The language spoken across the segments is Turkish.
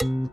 you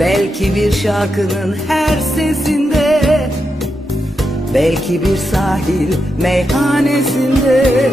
Belki bir şarkının her sesinde Belki bir sahil meyhanesinde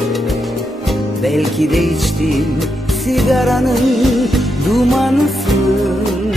Belki de içtiğin sigaranın dumanısın.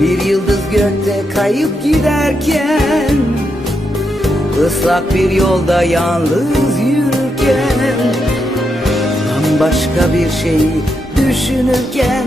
Bir yıldız gökte kayıp giderken ıslak bir yolda yalnız yürürken Bambaşka bir şeyi düşünürken